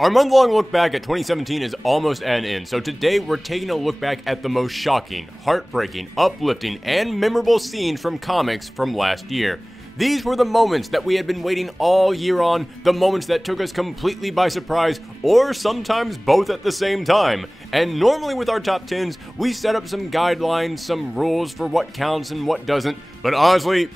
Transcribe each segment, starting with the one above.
Our month long look back at 2017 is almost at an end, so today we're taking a look back at the most shocking, heartbreaking, uplifting, and memorable scenes from comics from last year. These were the moments that we had been waiting all year on, the moments that took us completely by surprise, or sometimes both at the same time. And normally with our top 10s, we set up some guidelines, some rules for what counts and what doesn't, but honestly,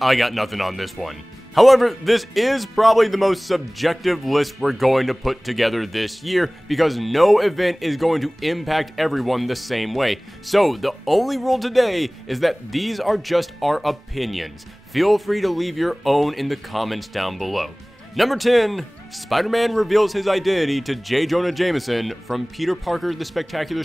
I got nothing on this one. However, this is probably the most subjective list we're going to put together this year because no event is going to impact everyone the same way. So, the only rule today is that these are just our opinions. Feel free to leave your own in the comments down below. Number 10, Spider-Man reveals his identity to J. Jonah Jameson from Peter Parker The Spectacular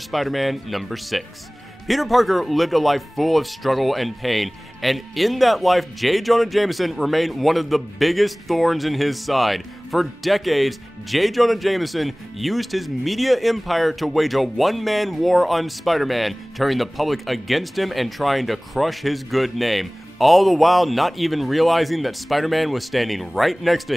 Spider-Man number 6. Peter Parker lived a life full of struggle and pain, and in that life, J. Jonah Jameson remained one of the biggest thorns in his side. For decades, J. Jonah Jameson used his media empire to wage a one man war on Spider Man, turning the public against him and trying to crush his good name. All the while, not even realizing that Spider Man was standing right next to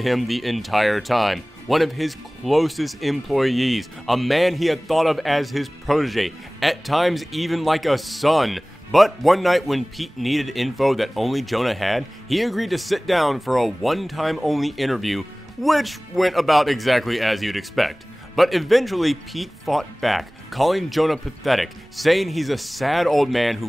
him the entire time one of his closest employees, a man he had thought of as his protege, at times even like a son. But one night when Pete needed info that only Jonah had, he agreed to sit down for a one time only interview, which went about exactly as you'd expect. But eventually, Pete fought back, calling Jonah pathetic, saying he's a sad old man who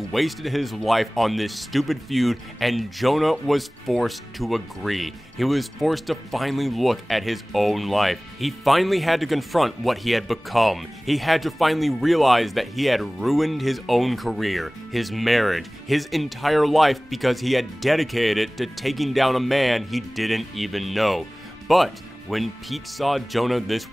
wasted his life on this stupid feud, and Jonah was forced to agree. He was forced to finally look at his own life. He finally had to confront what he had become. He had to finally realize that he had ruined his own career, his marriage, his entire life because he had dedicated it to taking down a man he didn't even know. But when Pete saw Jonah this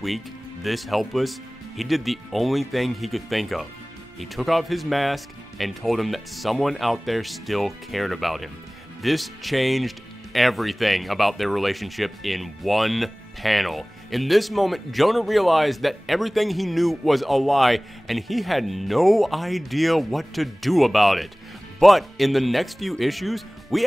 weak, this helpless, he did the only thing he could think of. He took off his mask and told him that someone out there still cared about him. This changed everything about their relationship in one panel. In this moment, Jonah realized that everything he knew was a lie and he had no idea what to do about it. But in the next few issues, we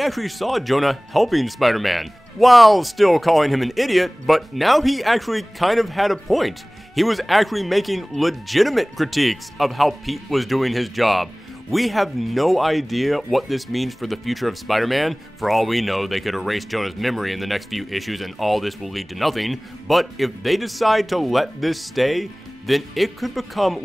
actually saw Jonah helping Spider Man, while still calling him an idiot, but now he actually kind of had a point. He was actually making legitimate critiques of how Pete was doing his job. We have no idea what this means for the future of Spider Man. For all we know, they could erase Jonah's memory in the next few issues and all this will lead to nothing. But if they decide to let this stay, then it could become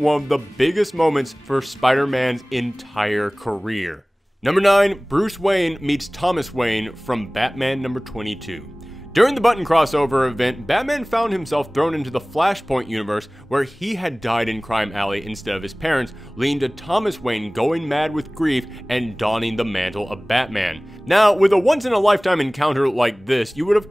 one of the biggest moments for Spider Man's entire career. Number 9, Bruce Wayne meets Thomas Wayne from Batman number 22. During the button crossover event, Batman found himself thrown into the Flashpoint universe where he had died in Crime Alley instead of his parents, leading to Thomas Wayne going mad with grief and donning the mantle of Batman. Now, with a once in a lifetime encounter like this, you would of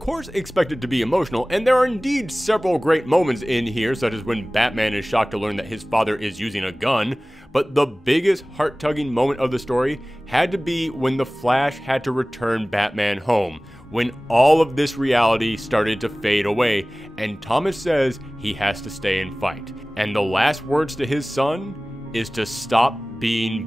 course expect it to be emotional, and there are indeed several great moments in here, such as when Batman is shocked to learn that his father is using a gun. But the biggest heart tugging moment of the story had to be when the Flash had to return Batman home, when all of this reality started to fade away, and Thomas says he has to stay and fight. And the last words to his son is to stop being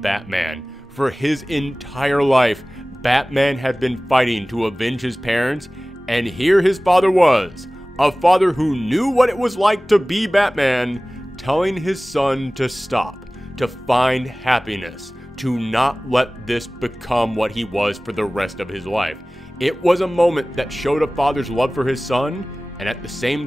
Batman. For his entire life, Batman had been fighting to avenge his parents, and here his father was, a father who knew what it was like to be Batman, telling his son to stop to find happiness, to not let this become what he was for the rest of his life. It was a moment that showed a father's love for his son, and at the same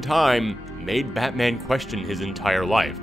time, made Batman question his entire life.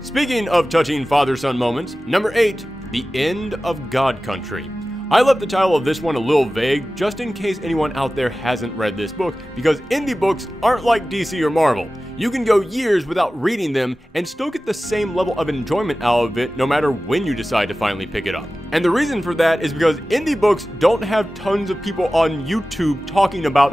Speaking of touching father son moments, number 8, The End of God Country. I left the title of this one a little vague just in case anyone out there hasn't read this book because indie books aren't like DC or Marvel. You can go years without reading them and still get the same level of enjoyment out of it no matter when you decide to finally pick it up. And the reason for that is because indie books don't have tons of people on YouTube talking about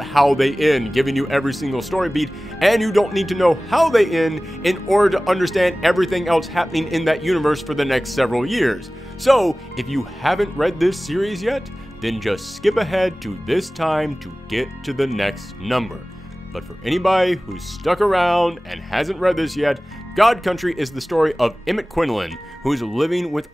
how they end, giving you every single story beat, and you don't need to know how they end in order to understand everything else happening in that universe for the next several years. So, if you haven't read this series yet, then just skip ahead to this time to get to the next number. But for anybody who's stuck around and hasn't read this yet, God Country is the story of Emmett Quinlan, who is living with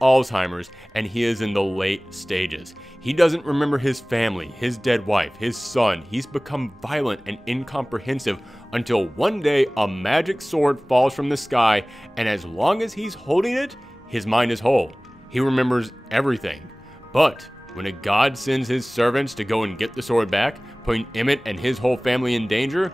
Alzheimer's and he is in the late stages. He doesn't remember his family, his dead wife, his son. He's become violent and incomprehensive until one day a magic sword falls from the sky, and as long as he's holding it, his mind is whole. He remembers everything. But when a god sends his servants to go and get the sword back, putting Emmett and his whole family in danger,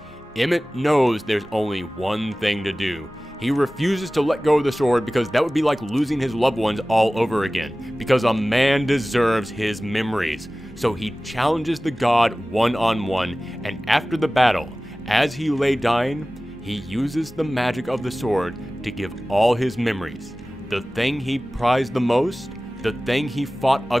Emmett knows there's only one thing to do. He refuses to let go of the sword because that would be like losing his loved ones all over again, because a man deserves his memories. So he challenges the god one on one, and after the battle, as he lay dying, he uses the magic of the sword to give all his memories, the thing he prized the most, the thing he fought a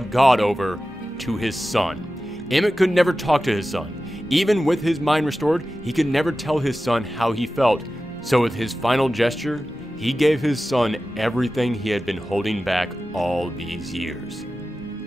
god over, to his son. Emmett could never talk to his son. Even with his mind restored, he could never tell his son how he felt so, with his final gesture, he gave his son everything he had been holding back all these years.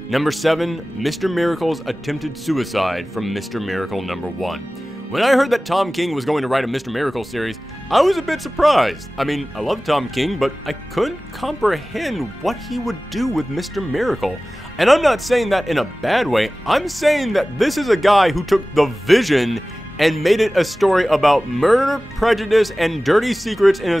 Number 7, Mr. Miracle's attempted suicide from Mr. Miracle number 1. When I heard that Tom King was going to write a Mr. Miracle series, I was a bit surprised. I mean, I love Tom King, but I couldn't comprehend what he would do with Mr. Miracle. And I'm not saying that in a bad way, I'm saying that this is a guy who took the vision and made it a story about murder, prejudice, and dirty secrets in a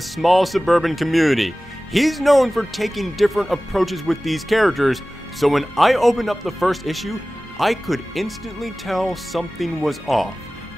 small suburban community. He's known for taking different approaches with these characters, so when I opened up the first issue, I could instantly tell something was off.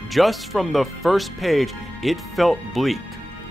Just from the first page, it felt bleak,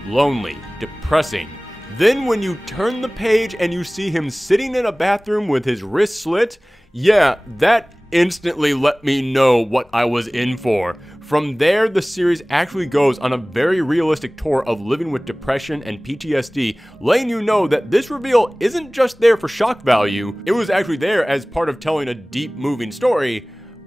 lonely, depressing. Then when you turn the page and you see him sitting in a bathroom with his wrist slit, yeah, that instantly let me know what I was in for. From there, the series actually goes on a very realistic tour of living with depression and PTSD, letting you know that this reveal isn't just there for shock value, it was actually there as part of telling a deep moving story,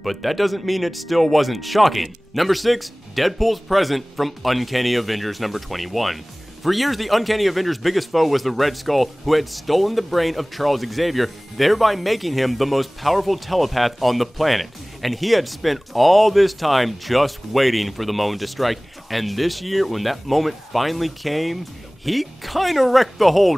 but that doesn't mean it still wasn't shocking. Number 6, Deadpool's present from Uncanny Avengers number 21. For years, the Uncanny Avengers' biggest foe was the Red Skull, who had stolen the brain of Charles Xavier, thereby making him the most powerful telepath on the planet. And he had spent all this time just waiting for the moment to strike, and this year, when that moment finally came, he kinda wrecked the whole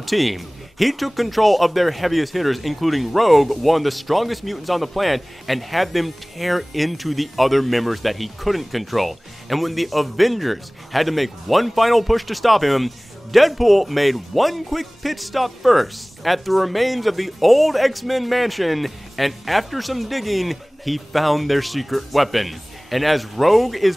team. He took control of their heaviest hitters, including Rogue, one of the strongest mutants on the planet, and had them tear into the other members that he couldn't control. And when the Avengers had to make one final push to stop him, Deadpool made one quick pit stop first at the remains of the old X Men mansion, and after some digging, he found their secret weapon and as Rogue is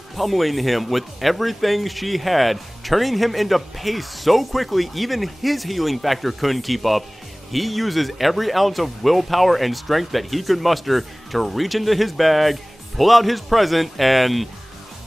pummeling him with everything she had, turning him into paste so quickly even his healing factor couldn't keep up, he uses every ounce of willpower and strength that he could muster to reach into his bag, pull out his present, and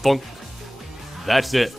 funk. That's it.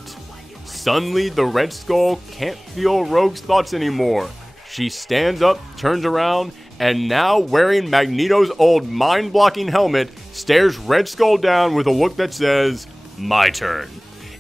Suddenly, the Red Skull can't feel Rogue's thoughts anymore. She stands up, turns around, and now wearing Magneto's old mind blocking helmet, stares Red Skull down with a look that says, My turn.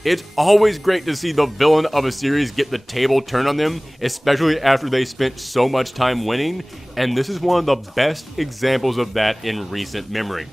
It's always great to see the villain of a series get the table turned on them, especially after they spent so much time winning, and this is one of the best examples of that in recent memory.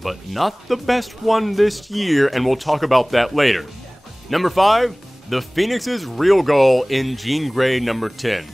But not the best one this year, and we'll talk about that later. Number 5, the Phoenix's real goal in Jean Grey number 10.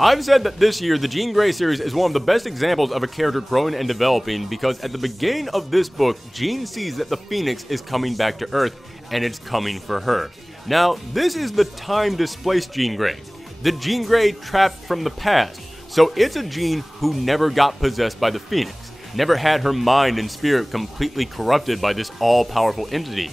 I've said that this year, the Jean Grey series is one of the best examples of a character growing and developing because at the beginning of this book, Jean sees that the Phoenix is coming back to Earth and it's coming for her. Now, this is the time displaced Jean Grey, the Jean Grey trapped from the past. So it's a Jean who never got possessed by the Phoenix, never had her mind and spirit completely corrupted by this all powerful entity.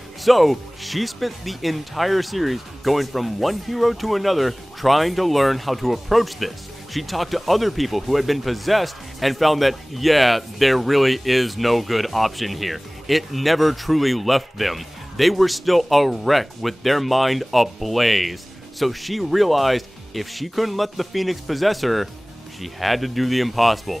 So, she spent the entire series going from one hero to another trying to learn how to approach this. She talked to other people who had been possessed and found that, yeah, there really is no good option here. It never truly left them. They were still a wreck with their mind ablaze. So she realized if she couldn't let the Phoenix possess her, she had to do the impossible.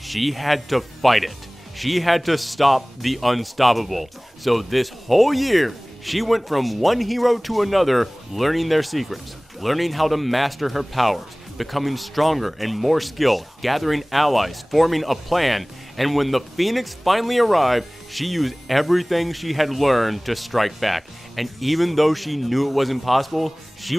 She had to fight it. She had to stop the unstoppable. So this whole year, she went from one hero to another, learning their secrets, learning how to master her powers, becoming stronger and more skilled, gathering allies, forming a plan, and when the Phoenix finally arrived, she used everything she had learned to strike back. And even though she knew it was impossible, she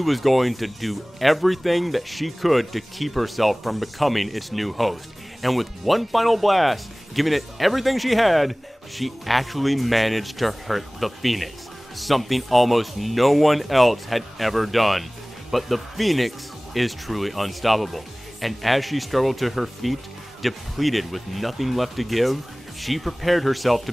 was going to do everything that she could to keep herself from becoming its new host. And with one final blast, giving it everything she had, she actually managed to hurt the Phoenix, something almost no one else had ever done. But the Phoenix is truly unstoppable, and as she struggled to her feet, depleted with nothing left to give, she prepared herself to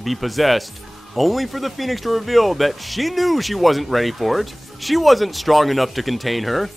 be possessed only for the Phoenix to reveal that she knew she wasn't ready for it. She wasn't strong enough to contain her.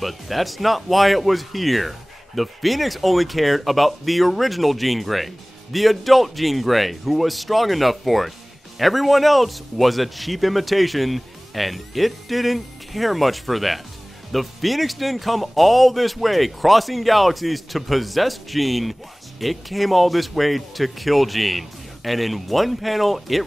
But that's not why it was here. The Phoenix only cared about the original Jean Grey, the adult Jean Grey, who was strong enough for it. Everyone else was a cheap imitation, and it didn't care much for that. The Phoenix didn't come all this way, crossing galaxies, to possess Jean. It came all this way to kill Jean and in one panel, it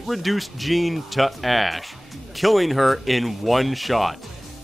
reduced Jean to ash, killing her in one shot.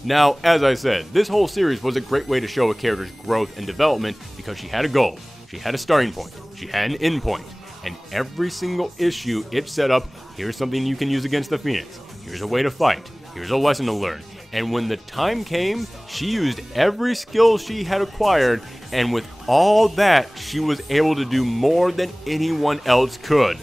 Now, as I said, this whole series was a great way to show a character's growth and development because she had a goal, she had a starting point, she had an end point, and every single issue it set up here's something you can use against the Phoenix, here's a way to fight, here's a lesson to learn. And when the time came, she used every skill she had acquired, and with all that, she was able to do more than anyone else could.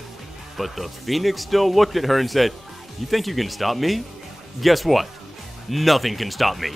But the Phoenix still looked at her and said, You think you can stop me? Guess what? Nothing can stop me.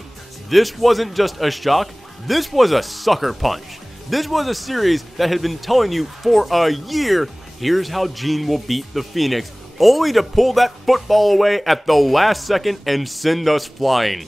This wasn't just a shock, this was a sucker punch. This was a series that had been telling you for a year here's how Jean will beat the Phoenix, only to pull that football away at the last second and send us flying.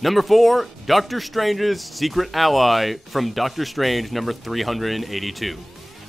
Number 4, Doctor Strange's Secret Ally from Doctor Strange number 382.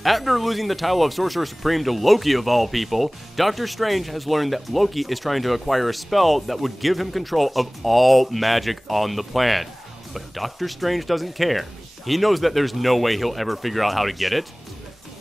After losing the title of Sorcerer Supreme to Loki of all people, Doctor Strange has learned that Loki is trying to acquire a spell that would give him control of all magic on the planet. But Doctor Strange doesn't care. He knows that there's no way he'll ever figure out how to get it.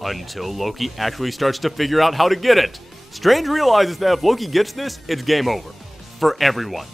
Until Loki actually starts to figure out how to get it. Strange realizes that if Loki gets this, it's game over. For everyone.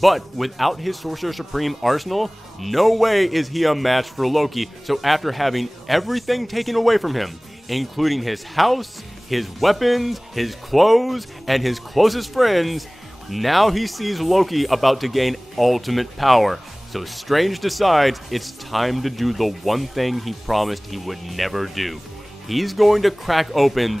But without his Sorcerer Supreme arsenal, no way is he a match for Loki. So after having everything taken away from him, including his house, his weapons, his clothes, and his closest friends, now he sees Loki about to gain ultimate power. So Strange decides it's time to do the one thing he promised he would never do. He's going to crack open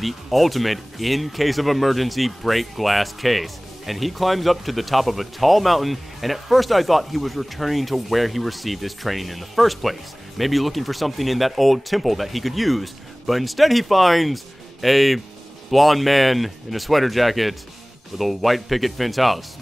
the ultimate in case of emergency break glass case and he climbs up to the top of a tall mountain, and at first I thought he was returning to where he received his training in the first place, maybe looking for something in that old temple that he could use, but instead he finds a blonde man in a sweater jacket with a white picket fence house.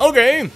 Okay,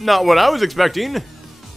not what I was expecting.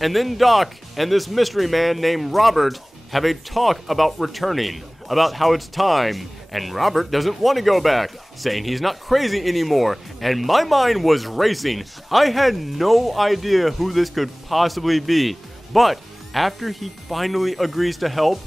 And then Doc and this mystery man named Robert have a talk about returning, about how it's time, and Robert doesn't want to go back, saying he's not crazy anymore, and my mind was racing. I had no idea who this could possibly be, but after he finally agrees to help,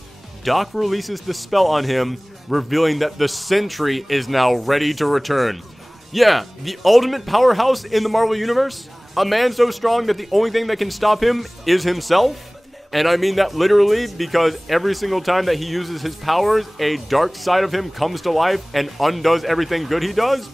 Doc releases the spell on him, revealing that the Sentry is now ready to return. Yeah, the ultimate powerhouse in the Marvel Universe? A man so strong that the only thing that can stop him is himself? And I mean that literally because every single time that he uses his powers, a dark side of him comes to life and undoes everything good he does.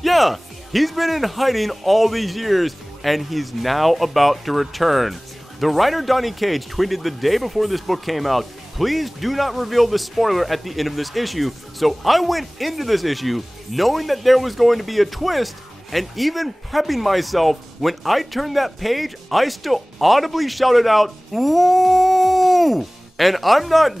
Yeah, he's been in hiding all these years and he's now about to return. The writer Donny Cates tweeted the day before this book came out, please do not reveal the spoiler at the end of this issue. So I went into this issue knowing that there was going to be a twist and even prepping myself, when I turned that page, I still audibly shouted out, Ooh! And I'm not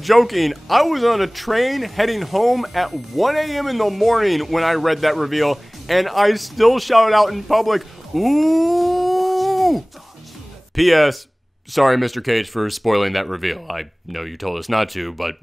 joking, I was on a train heading home at 1 a.m. in the morning when I read that reveal, and I still shouted out in public, Ooh! P.S. Sorry, Mr. Cates, for spoiling that reveal. I know you told us not to, but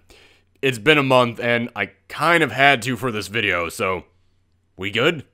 it's been a month and I kind of had to for this video, so we good?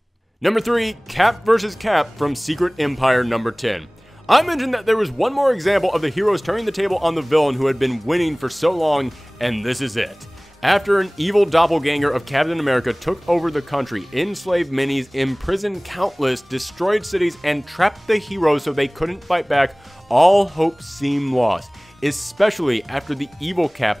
Number 3, Cap vs. Cap from Secret Empire number 10. I mentioned that there was one more example of the heroes turning the table on the villain who had been winning for so long, and this is it. After an evil doppelganger of Captain America took over the country, enslaved minis, imprisoned countless, destroyed cities, and trapped the heroes so they couldn't fight back, all hope seemed lost, especially after the evil Cap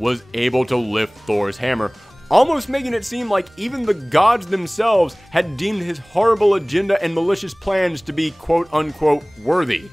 was able to lift Thor's hammer, almost making it seem like even the gods themselves had deemed his horrible agenda and malicious plans to be quote unquote worthy.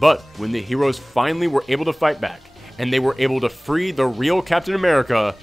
But when the heroes finally were able to fight back, and they were able to free the real Captain America,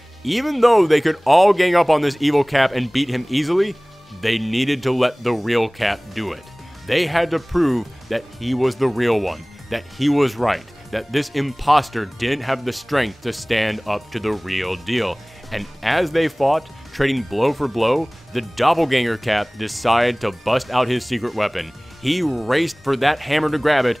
even though they could all gang up on this evil Cap and beat him easily, they needed to let the real Cap do it. They had to prove that he was the real one, that he was right, that this imposter didn't have the strength to stand up to the real deal. And as they fought, trading blow for blow, the doppelganger Cap decided to bust out his secret weapon. He raced for that hammer to grab it,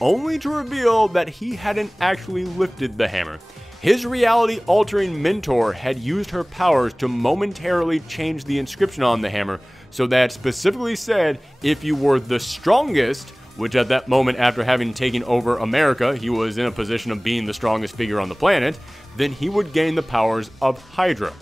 only to reveal that he hadn't actually lifted the hammer. His reality altering mentor had used her powers to momentarily change the inscription on the hammer so that specifically said if you were the strongest, which at that moment after having taken over America, he was in a position of being the strongest figure on the planet, then he would gain the powers of Hydra.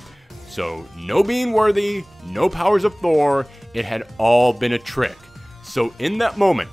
So, no being worthy, no powers of Thor, it had all been a trick. So, in that moment,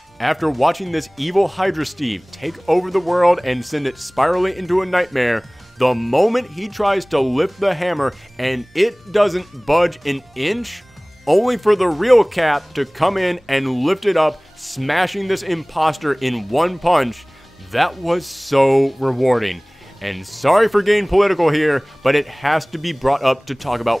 after watching this evil Hydra Steve take over the world and send it spiraling into a nightmare, the moment he tries to lift the hammer and it doesn't budge an inch, only for the real Cap to come in and lift it up, smashing this imposter in one punch, that was so rewarding. And sorry for getting political here, but it has to be brought up to talk about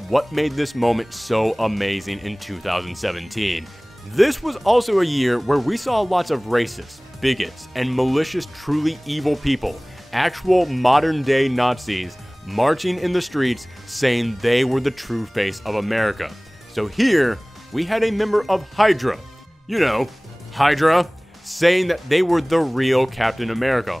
what made this moment so amazing in 2017. This was also a year where we saw lots of racists, bigots, and malicious, truly evil people, actual modern day Nazis, marching in the streets saying they were the true face of America. So here, we had a member of Hydra, you know, Hydra, saying that they were the real Captain America,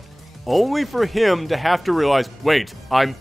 only for him to have to realize, wait, I'm,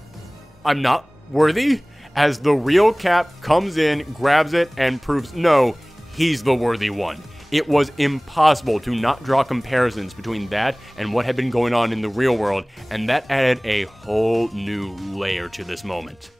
I'm not worthy? As the real Cap comes in, grabs it, and proves, no, he's the worthy one. It was impossible to not draw comparisons between that and what had been going on in the real world, and that added a whole new layer to this moment.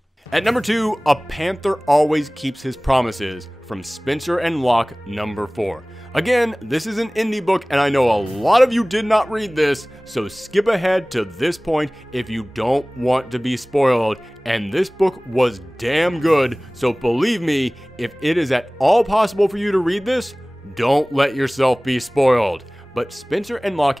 At number 2, A Panther Always Keeps His Promises from Spencer and Locke number 4. Again, this is an indie book, and I know a lot of you did not read this, so skip ahead to this point if you don't want to be spoiled. And this book was damn good, so believe me, if it is at all possible for you to read this, don't let yourself be spoiled. But Spencer and Locke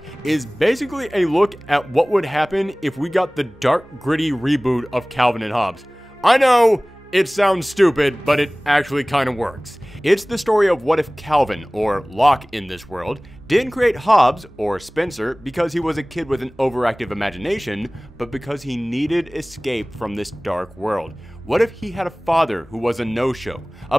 is basically a look at what would happen if we got the dark, gritty reboot of Calvin and Hobbes. I know, it sounds stupid, but it actually kind of works. It's the story of what if Calvin, or Locke in this world, didn't create Hobbes, or Spencer, because he was a kid with an overactive imagination, but because he needed escape from this dark world. What if he had a father who was a no-show, a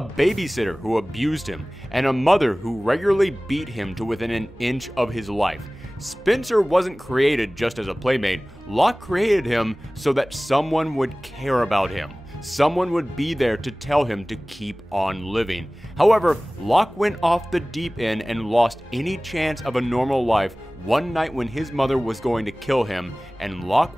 babysitter who abused him, and a mother who regularly beat him to within an inch of his life? Spencer wasn't created just as a playmate, Locke created him so that someone would care about him someone would be there to tell him to keep on living. However, Locke went off the deep end and lost any chance of a normal life one night when his mother was going to kill him, and Locke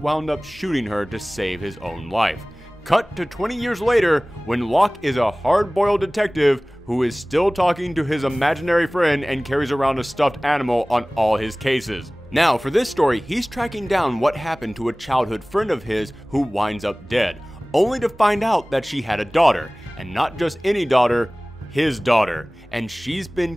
wound up shooting her to save his own life. Cut to 20 years later, when Locke is a hard boiled detective who is still talking to his imaginary friend and carries around a stuffed animal on all his cases. Now, for this story, he's tracking down what happened to a childhood friend of his who winds up dead only to find out that she had a daughter, and not just any daughter, his daughter, and she's been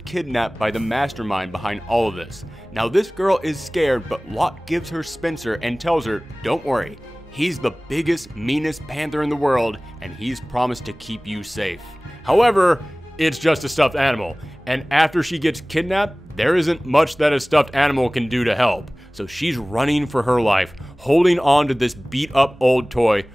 kidnapped by the mastermind behind all of this. Now this girl is scared, but Locke gives her Spencer and tells her, don't worry, he's the biggest, meanest panther in the world, and he's promised to keep you safe. However, it's just a stuffed animal, and after she gets kidnapped, there isn't much that a stuffed animal can do to help. So she's running for her life, holding on to this beat up old toy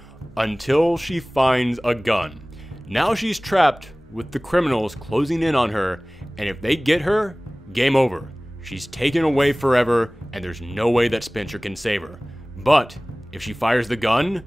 until she finds a gun. Now she's trapped with the criminals closing in on her, and if they get her, game over. She's taken away forever, and there's no way that Spencer can save her. But if she fires the gun,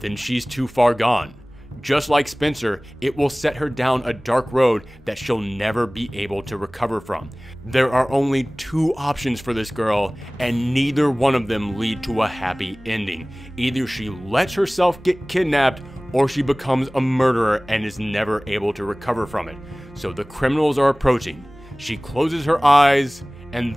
then she's too far gone. Just like Spencer, it will set her down a dark road that she'll never be able to recover from. There are only two options for this girl, and neither one of them lead to a happy ending. Either she lets herself get kidnapped, or she becomes a murderer and is never able to recover from it. So the criminals are approaching. She closes her eyes, and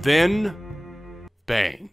then bang,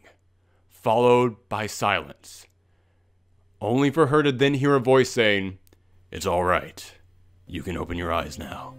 followed by silence. Only for her to then hear a voice saying, It's alright. You can open your eyes now.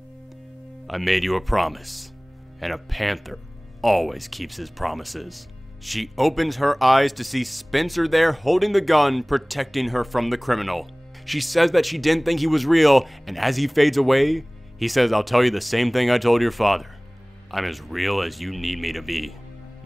I made you a promise, and a panther always keeps his promises. She opens her eyes to see Spencer there holding the gun, protecting her from the criminal. She says that she didn't think he was real, and as he fades away, he says, I'll tell you the same thing I told your father. I'm as real as you need me to be.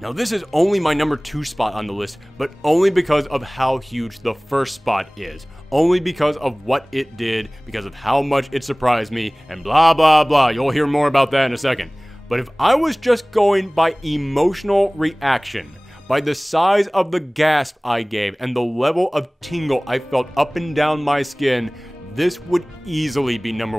Now, this is only my number two spot on the list, but only because of how huge the first spot is. Only because of what it did, because of how much it surprised me, and blah, blah, blah. You'll hear more about that in a second. But if I was just going by emotional reaction, by the size of the gasp I gave and the level of tingle I felt up and down my skin, this would easily be number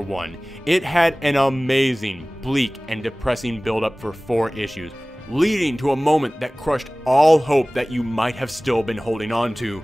one. It had an amazing, bleak, and depressing build-up for four issues, leading to a moment that crushed all hope that you might have still been holding on to,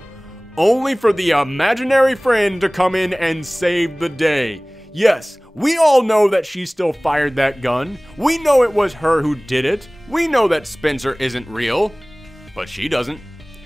only for the imaginary friend to come in and save the day. Yes, we all know that she still fired that gun. We know it was her who did it. We know that Spencer isn't real. But she doesn't.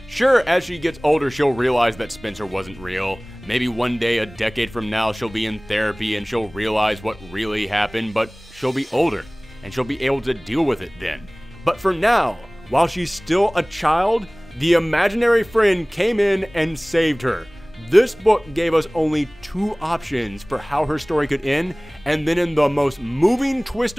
Sure, as she gets older, she'll realize that Spencer wasn't real. Maybe one day, a decade from now, she'll be in therapy and she'll realize what really happened, but she'll be older and she'll be able to deal with it then. But for now, while she's still a child, the imaginary friend came in and saved her. This book gave us only two options for how her story could end, and then in the most moving twist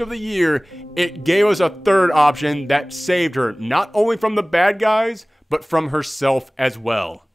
of the year, it gave us a third option that saved her not only from the bad guys, but from herself as well.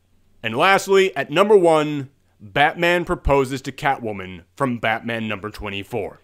And lastly, at number one, Batman proposes to Catwoman from Batman number 24.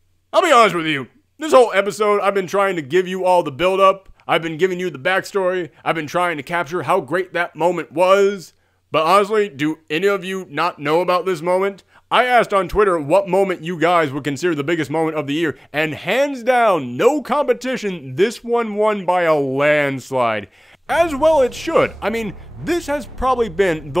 I'll be honest with you, this whole episode I've been trying to give you all the build up I've been giving you the backstory. I've been trying to capture how great that moment was. But honestly, do any of you not know about this moment? I asked on Twitter what moment you guys would consider the biggest moment of the year, and hands down, no competition, this one won by a landslide. As well it should. I mean, this has probably been the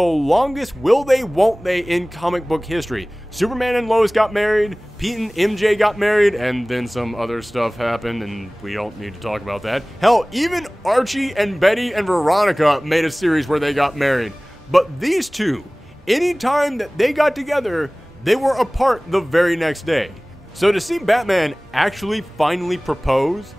longest will they won't they in comic book history. Superman and Lois got married, Pete and MJ got married, and then some other stuff happened and we don't need to talk about that. Hell, even Archie and Betty and Veronica made a series where they got married. But these two, anytime that they got together, they were apart the very next day. So to see Batman actually finally propose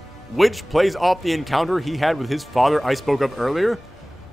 which plays off the encounter he had with his father I spoke of earlier.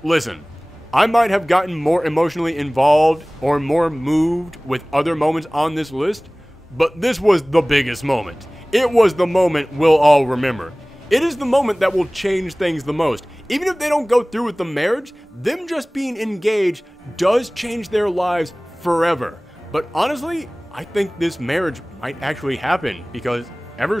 Listen, I might have gotten more emotionally involved or more moved with other moments on this list, but this was the biggest moment. It was the moment we'll all remember. It is the moment that will change things the most. Even if they don't go through with the marriage, them just being engaged does change their lives forever. But honestly, I think this marriage might actually happen because ever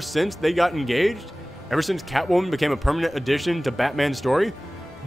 since they got engaged, Ever since Catwoman became a permanent addition to Batman's story,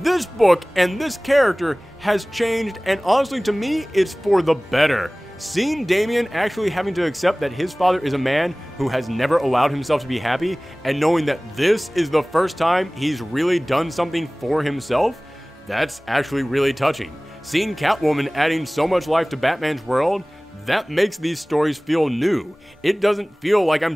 this book and this character has changed, and honestly, to me, it's for the better. Seeing Damian actually having to accept that his father is a man who has never allowed himself to be happy, and knowing that this is the first time he's really done something for himself, that's actually really touching. Seeing Catwoman adding so much life to Batman's world that makes these stories feel new. It doesn't feel like I'm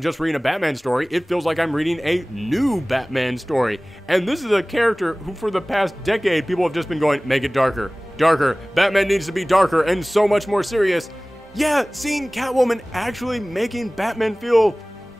just reading a Batman story, it feels like I'm reading a new Batman story. And this is a character who, for the past decade, people have just been going, make it darker, darker. Batman needs to be darker and so much more serious. Yeah, seeing Catwoman actually making Batman feel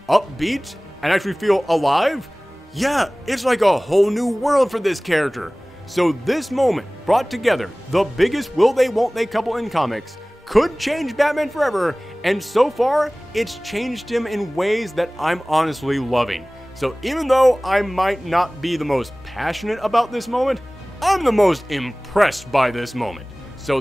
upbeat and actually feel alive, yeah, it's like a whole new world for this character. So this moment brought together the biggest will they won't they couple in comics could change Batman forever, and so far, it's changed him in ways that I'm honestly loving. So even though I might not be the most passionate about this moment, I'm the most impressed by this moment. So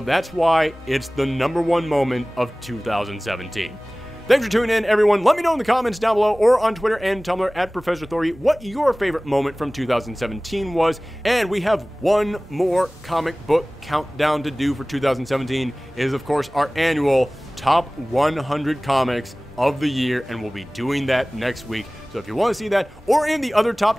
that's why it's the number one moment of 2017. Thanks for tuning in, everyone. Let me know in the comments down below or on Twitter and Tumblr at Professor Thorgi what your favorite moment from 2017 was. And we have one more comic book countdown to do for 2017. It is, of course, our annual top 100 comics of the year, and we'll be doing that next week. So if you want to see that, or in the other top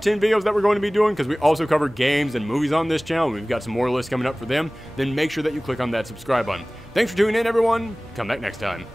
10 videos that we're going to be doing, because we also cover games and movies on this channel, we've got some more lists coming up for them, then make sure that you click on that subscribe button. Thanks for tuning in, everyone. Come back next time.